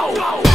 Something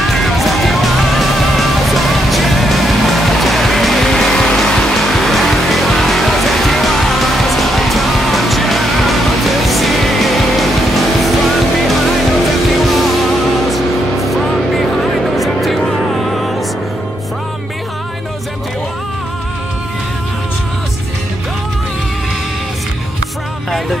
I got,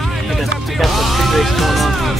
street race going on.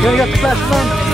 You only got the?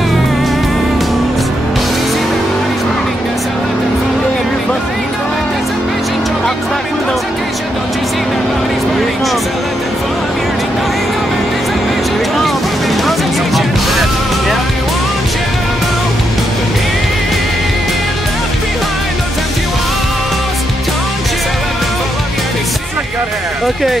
Okay.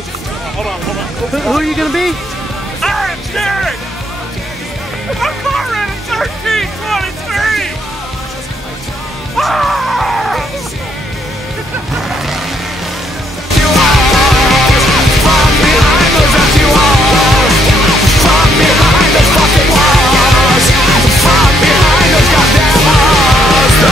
Hold on, hold on. Who, who are you gonna be? I'm Derek! A car ran at 13!